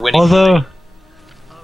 winning. Although,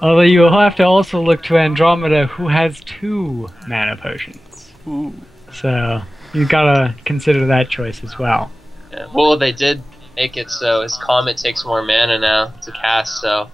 although you will have to also look to Andromeda, who has two mana potions. Ooh. So you gotta consider that choice as well. Yeah. Well, they did make it so his comet takes more mana now to cast. So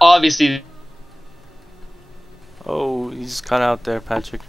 obviously, Oh, he's cut out there, Patrick.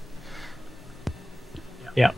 Yeah.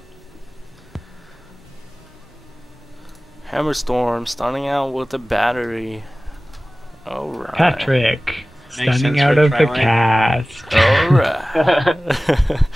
Hammerstorm starting out with a battery. Alright. Patrick, Makes stunning out of the Tri-Lane. cast. Alright.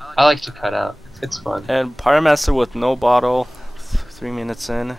I like to cut out. It's fun. and Pyromancer with no bottle, three minutes in.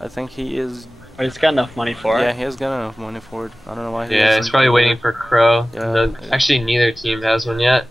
I think he is. But he's got enough money for it. Yeah, he has got enough money for it. I don't know why. He Yeah, doesn't probably waiting for Crow. Yeah. No- actually, neither team has one yet.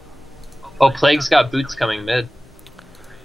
Oh, Plague's got boots coming mid.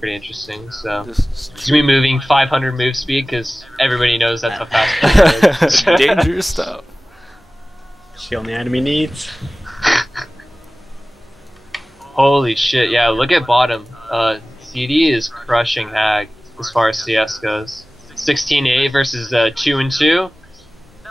Pretty interesting. So Just he's gonna be moving 500 move speed because everybody knows that's how fast. he is. dangerous stuff. It's the only enemy needs. Holy shit! Yeah, look at bottom. Uh, CD is crushing Hag as far as CS goes. 16A versus uh, two and two.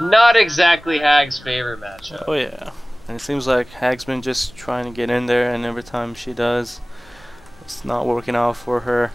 Not exactly Hag's favorite matchup. Oh yeah, and it seems like Hag's been just trying to get in there, and every time she does, it's not working out for her.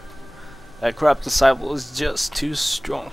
That Corrupt Disciple is just too strong.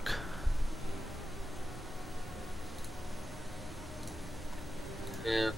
Yeah.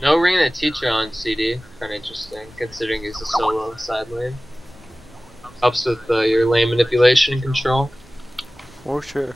No ring that teacher on CD. Kind of interesting, considering he's a solo side lane. Helps with uh, your lane manipulation and control, For sure.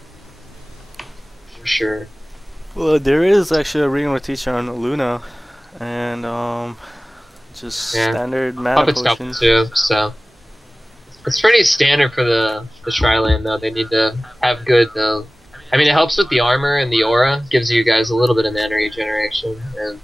for sure. Well, there is actually a ring teacher on Luna, and um, just Yeah. standard mana Puppet's potions. too, so it's pretty standard for the the tri lane though. They need to have good though. I mean, it helps with the armor and the aura. Gives you guys a little bit of mana regeneration, and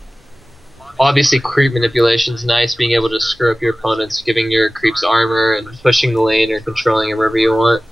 obviously creep manipulation's nice. Being able to screw up your opponents, giving your creeps armor and pushing the lane or controlling it wherever you want.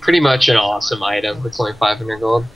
Pretty much an awesome item. It's only 500 gold.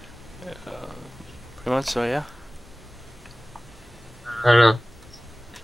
Uh, pretty much so, yeah. I don't know.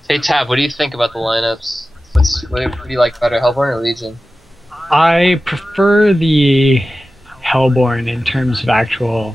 Hey Tab, what do you think about the lineups? What's what do you like better, Hellborn or Legion? I prefer the Hellborn in terms of actual,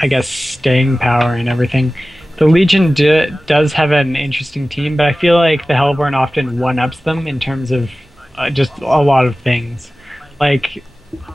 I guess, staying power and everything. The Legion d- does have an interesting team, but I feel like the Hellborn often one ups them in terms of uh, just a lot of things. Like,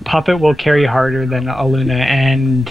Puppet will carry harder than Aluna, and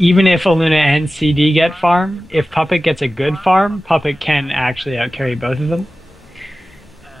even if Aluna and CD get farm, if Puppet gets a good farm, Puppet can actually outcarry both of them.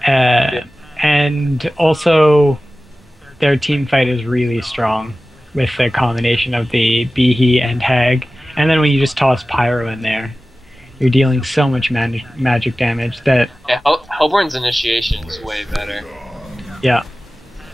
Uh, And also, their team fight is really strong with the combination of the Behe and Hag. And then when you just toss Pyro in there, you're dealing so much magic damage that, Yeah, Hell- Hellborn's initiation is way better. yeah.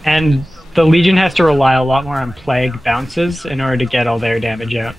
And the Legion has to rely a lot more on Plague bounces in order to get all their damage out.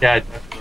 Yeah, definitely.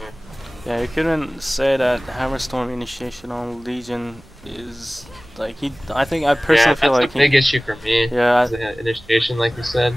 Yeah, you couldn't say that Hammerstorm initiation on Legion is like he. I think I personally that's feel like a big he. issue for me. Yeah, is the initiation, like you said.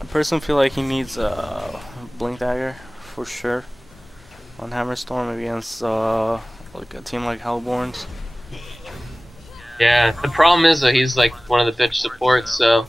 I personally feel like he needs a Blink Dagger for sure on Hammerstorm against uh like a team like Hellborns. Yeah, the problem is that he's like one of the bitch supports, so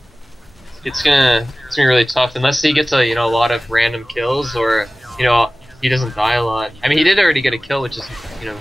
it's gonna it's gonna be really tough unless he gets a you know a lot of random kills or you know he doesn't die a lot. I mean, he did already get a kill, which is you know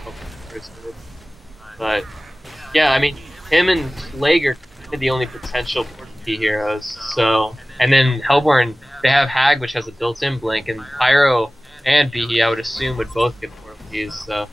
but yeah, I mean him and Plague are the only potential heroes. So and then Hellborn they have Hag, which has a built-in blink, and Pyro and Behe I would assume would both get these. So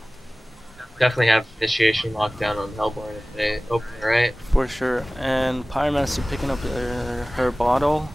definitely have initiation lockdown on Hellborn if they open it right. For sure. And Pyromancer picking up her, her bottle.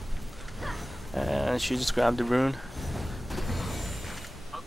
And she just grabbed the rune.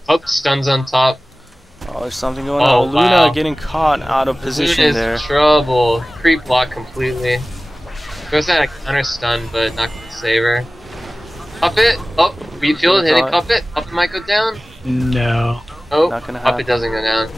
Oh, stuns on top. Oh, there's something going on. Oh, on. Luna wow. getting caught out of position Luna's there. trouble. Creep block completely. Goes out a counter stun, but not gonna save her. Puppet. Oh, we feel it hitting Thought- Puppet. Puppet might go down. No. Oh, Not gonna happen. Puppet doesn't go down.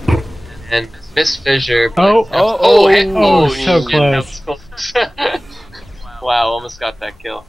And Miss Fissure. Oh, but- oh, oh, oh, oh, hit- oh, oh, so shit, that was close. wow, almost got that kill.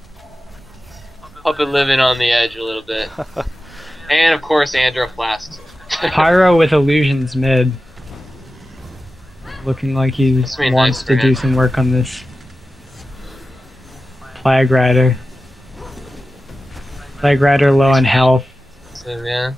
Puppet living on the edge a little bit. and of course, Andro Flask. Pyro with illusions mid. Looking like he This would be wants nice to do some work on this. Plague Rider. Plague Rider low on health. So yeah.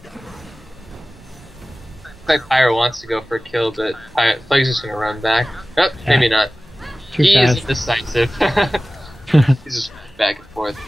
Looks like Pyro wants to go for a kill, but Py- Plague's just gonna run back. Oh, maybe not. Too he is fast. decisive. He's just back and forth.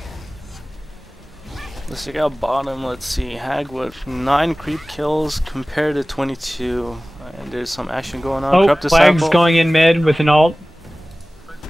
Let's check out bottom. Let's see. Hag with 9 creep kills compared to 22. And there's some action going on. oh, Corrupt Plague's Disciple. going in mid with an alt.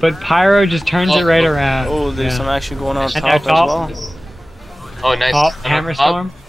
But Pyro just turns it Oh, right oh, around. Oh, there's Yeah. some action going on And top as well. Oh, nice. Top, Another Hammer. Storm. And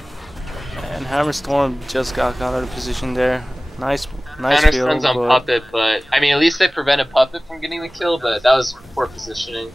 Hammerstorm just got, out of position there. Nice, nice Hammer field. On but- Puppet, but I mean, at least they prevented Puppet from getting the kill, but that was poor positioning.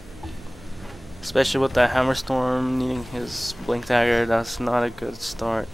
Especially with that Hammerstorm needing his Blink Dagger, that's not a good start.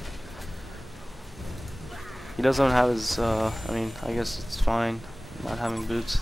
He doesn't have his, uh, I mean, I guess it's fine not having boots.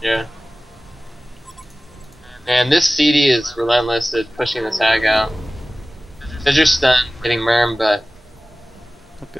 Yeah. And this CD is relentless at pushing the tag out. They're stunned, hitting Merm, but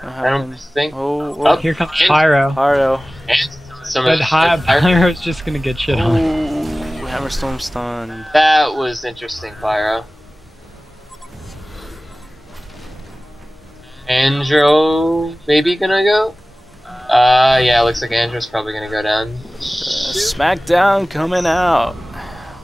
I don't think. Oh, Up. oh, Here comes And- Pyro. Pyro. And some But of Hi- Pyro's just gonna get shit on. Ooh, Hammerstorm stun. That was interesting, Pyro. Andro maybe gonna go? Uh, yeah, looks like Andro's probably gonna go down. Smackdown coming out.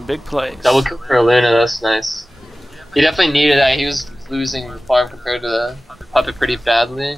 Big plays. Double kill for Luna, that's nice. He definitely needed that. He was losing the farm compared to the puppet pretty badly.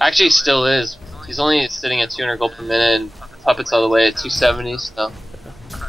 Actually, still is. He's only sitting at 200 gold per minute, and puppet's all the way at 270. So,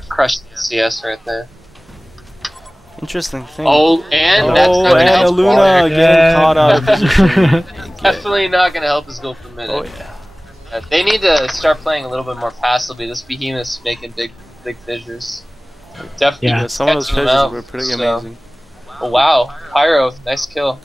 crushed the CS right there. Interesting thing. Oh, and that's Oh, not gonna and help. Luna Waller. getting Yeah. caught out. Definitely not gonna help his gold per minute. Oh yeah. Uh, They need to start playing a little bit more passively. This behemoth's making big, big fissures. Definitely. Yeah. Yeah, some of those catching them pitches out, were pretty so- amazing. Oh wow, Pyro, nice kill.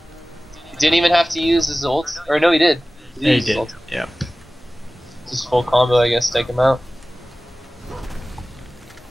He didn't even have to use his ult, or no, he did. Yeah, he did. ult. Yeah. Just full combo, I guess, take him out.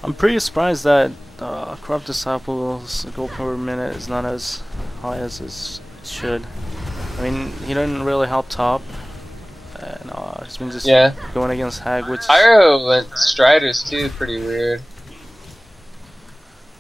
I'm pretty surprised that uh, Corrupt Disciples gold per minute is not as high as it should. I mean, he didn't really help top. And uh, he's been just Yeah, going against Hag, which Pyro went Striders too, pretty weird.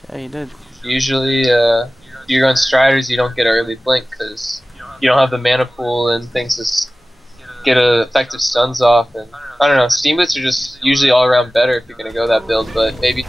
yeah, he did. Usually, uh, if you're on Striders, you don't get early blink because you don't have the mana pool and things to get uh, effective stuns off. And I don't know, Steamboots are just usually all around better if you're gonna go that build, but maybe.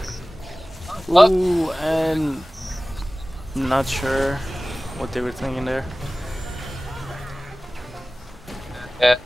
Ooh, and I'm not sure what they were thinking there. Yeah,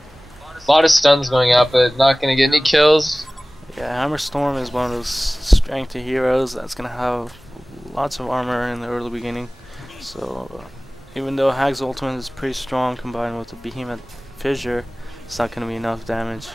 a lot of stuns going out, but not gonna get any kills. Yeah, Hammerstorm is one of those strength heroes that's gonna have lots of armor in the early beginning. So uh, even though Hag's ultimate is pretty strong combined with the Behemoth Fissure, it's not gonna be enough damage.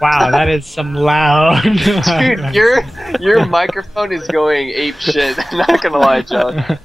Wow, that is some loud. Dude, your your microphone is going ape shit. I'm not gonna lie, John. uh,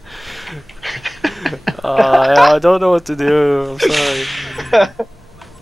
yeah, I don't know what to do. I'm sorry.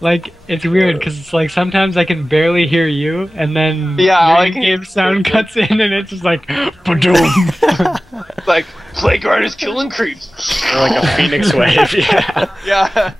Like it's weird because it's like sometimes I can barely hear you, and then Yeah, all I your can in-game sound cuts in, and it's just like, ba-doom. like Playguard is killing creeps. Or like a phoenix wave. Yeah. yeah.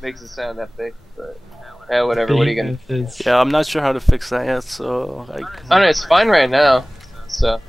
Makes it sound epic, but yeah, whatever. What are you gonna? This Yeah, I'm not sure how to fix that yet. So like, I don't know. It's fine right now. So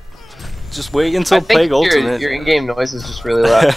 just wait until I think Plague your, Ultimate. your in-game noise is just really loud.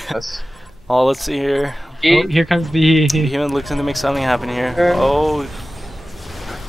Oh, let's see here. Oh, here comes the. Behemoth looking to make something happen here. Oh,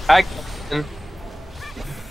I,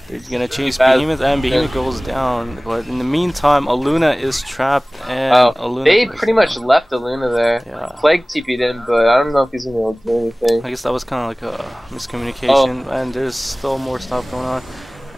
He's gonna chase Bad. Behemoth and Behemoth goes down, but in the meantime, Aluna is trapped and oh, Aluna. they is- pretty much left Aluna there. Yeah. Plague TP'd in, but I don't know if he's gonna be able to do anything. I guess that was kind of like a miscommunication, oh. and there's still more stuff going on.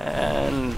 And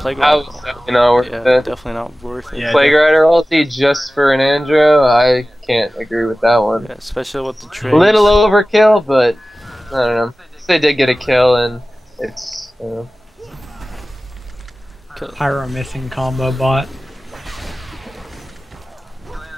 Plague How Rider, is that, you know, worth yeah, it? definitely not worth it. Yeah. Plague Rider ulti just for an Andro? I can't agree with that one. Yeah, especially with the A trade. little overkill, but I don't know. They did get a kill, and it's you know, Pyro missing combo bot.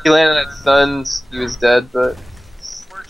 he landed at stuns. He was dead, but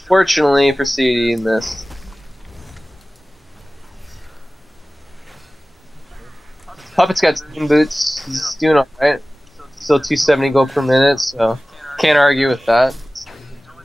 fortunately for CD, he missed. Puppet's got steam boots. He's doing alright. Still 270 gold per minute, so can't argue with that.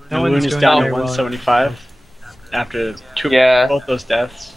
No and one's Looney's doing down very to well. 175 after two Yeah. both those deaths.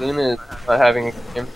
Luna is not having a game.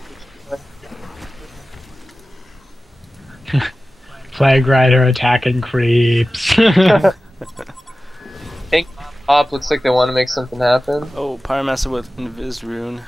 Plague Rider attacking creeps. pop looks like they want to make something happen. Oh, Pyromancer with Invis Rune.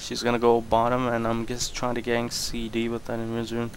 She's gonna go bottom, and I'm just trying to gang CD with that Rune.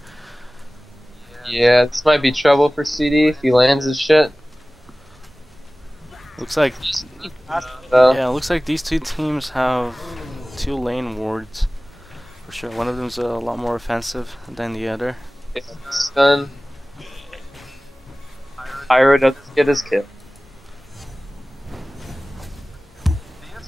Yeah, this might be trouble for CD if he lands his shit. Looks like So, yeah, looks like these two teams have two lane wards for sure. One of them's a lot more offensive than the other. stun. Pyro doesn't get his kill.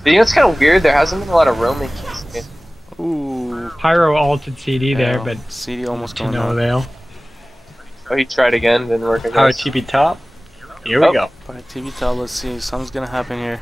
But you know, it's kind of weird. There hasn't been a lot of roaming kills. In. Ooh, Pyro alted CD there, but CD almost to no on. avail. Oh, he tried again, didn't work Power again. TP top. Here Oh. we go. By TV top, let's see, something's gonna happen here.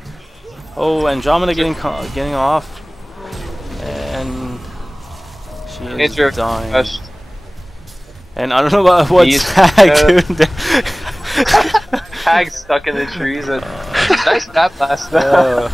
Oh, Andromeda getting getting off, and she is Andrew, dying. Gosh. And I don't know about what's tag Hag uh, doing there. Stuck in the trees. And nice tap blast. Uh,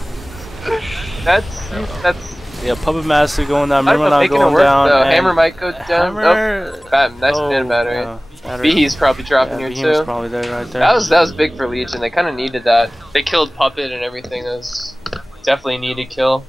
that's that's. Yeah, Puppet Master going down, I don't know, Myrmidon making it going work down. though. and Hammer might go down. Oh, Hammer. Oh, bam, nice man battery. yeah, battery. Behe's probably dropping yeah, here Behemoth's too. probably there right there. That was that was big for Legion. They kind of needed that. They killed Puppet and everything. That was definitely a needed kill.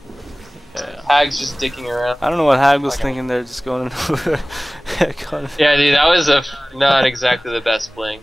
Yeah. Hag's just dicking around. I don't know what Hag was Okay. thinking there, just going over. Yeah, dude, that was a not exactly the best bling.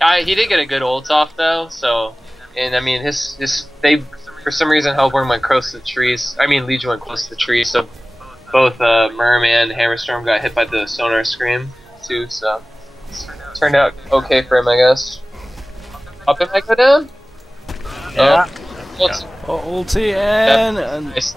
I, he did get a good ult off though, so and I mean his his they for some reason Hellborn went close to the trees. I mean Legion went close to the trees, so both uh, Merman and Hammerstorm got hit by the sonar scream too. So turned out okay for him, I guess. Up if I go down. Yeah. Oh, ult's oh, ulti and, and nice.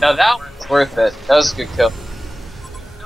Now that was worth it. That was a good kill.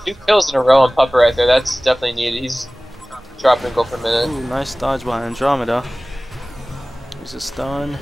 Two kills in a row on Puppet right there. That's definitely needed. He's dropping gold goal per minute. Ooh, nice dodge by Andromeda. Here's a stun.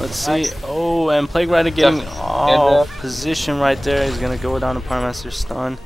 Let's see. Oh, and Plague Rider getting Definitely. oh, uh, position right there. He's gonna go down to Pyromancer stun.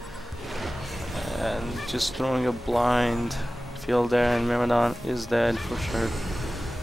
And just throwing a blind field there, and Myrmidon is dead for sure.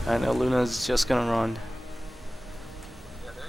And Aluna's just gonna run.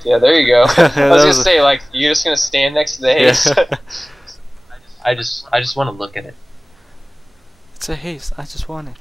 Yeah, there you go. I That was gonna say, like, you're just gonna stand next to the Yeah. haze. I just, I just want to look at it. It's a haste. I just want it.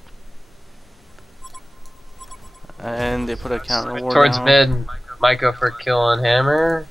And they put a counter war Towards down. mid, might go for a kill on Hammer.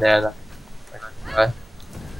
Yeah, no.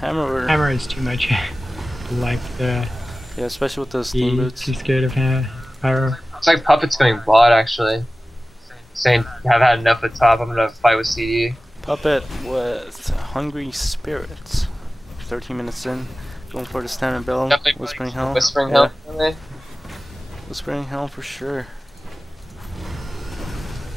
Hammer. Hammer is too much. like the Yeah, especially with the steam he, boots. too scared of ha- Pyro. Looks like Puppet's going bot actually. Saying, I've had enough at top. I'm gonna fight with CD. Puppet with Hungry Spirits. 13 minutes in. Going for the standard bell. Definitely Whispering Helm. Whispering Yeah, Helm. really? Whispering Helm for sure.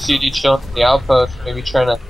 CD chilling at the outpost, maybe trying to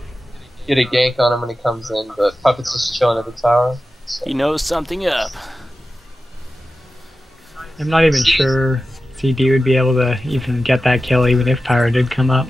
get a gank on him when he comes in, but Puppet's just chilling at the tower. So. He knows something up. I'm not even sure CD would be able to even get that kill even if Pyro did come up.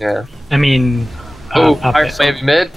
Yeah. I mean, uh, Oh, Puppet. Fire Wave mid.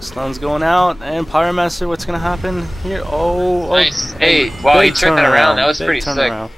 Stun's going out. And Pyromancer, what's going to happen here? Oh, oh Nice. Hey, wow, he big turned that around. That was big pretty sick. turnaround.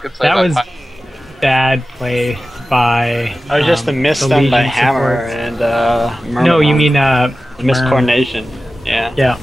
Good play That by was Pyro. Bad play by. That was just a um, miss the done by Legion Hammer supports. and uh. No, you mean uh, miscoordination. Yeah. Yeah,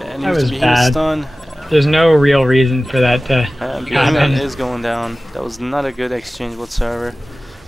And That was bad. stun. there's no real reason for that to. And Yeah, is going down. That was not a good exchange whatsoever.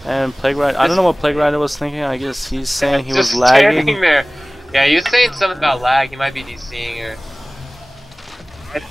And Plague Rider, I don't know what Plague Rider was thinking. I guess he's saying he was Just lagging. there. Yeah, he was saying something about lag. He might be DCing or. It-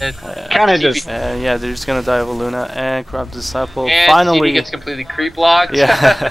it- Kinda just- And yeah, they're just gonna die of a Luna and Corrupt Disciple. And Finally, CD gets completely creep blocked. yeah.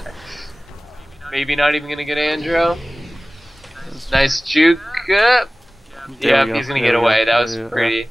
Maybe not even gonna get Andro. Nice juke. up. Yeah, go, he's gonna there get we go, away. That was we go. pretty.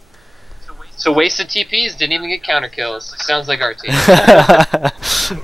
So wasted TPs didn't even get counter kills. Sounds like our team.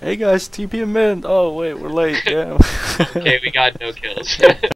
hey guys, TP a minute. Oh wait, we're late. Yeah. okay, we got no kills.